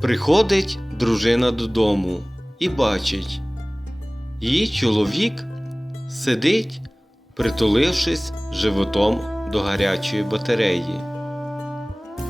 Приходить дружина додому і бачить, її чоловік сидить, притулившись животом до гарячої батареї.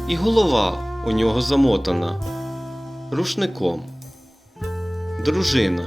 І голова у нього замотана рушником. Дружина,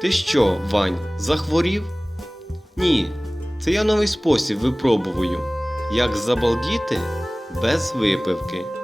ти що, Вань, захворів? Ні, це я новий спосіб випробую, як забалдіти без випивки.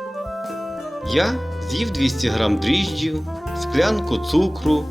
Я з'їв 200 грам дріжджів, склянку цукру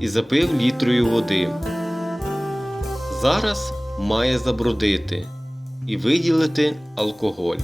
і запив літрою води. Зараз має забрудити і виділити алкоголь.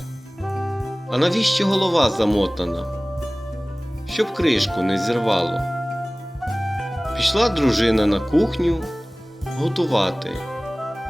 А навіщо голова замотана? Щоб кришку не зірвало. Пішла дружина на кухню готувати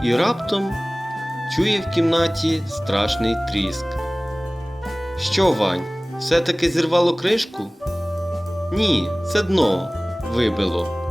і раптом чує в кімнаті страшний тріск. Що, Вань, все-таки зірвало кришку? Ні, це дно вибило.